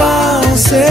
से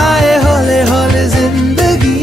आए हौले हौले ज़िंदगी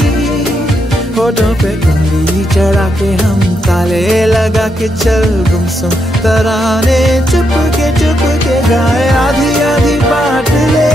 फ़ोटो पे उंगली चढ़ा के हम ताले लगा के चल गुमसुम तराने चुप के चुप के गाए आधी आधी बांट ले।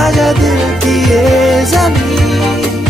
आजा दिल की ये ज़मीन,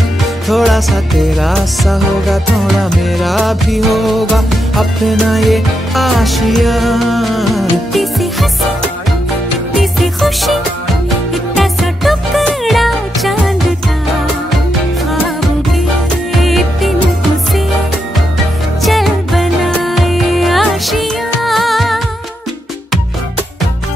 थोड़ा सा तेरा सा होगा, थोड़ा मेरा भी होगा, अपना ये आशिया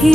Khi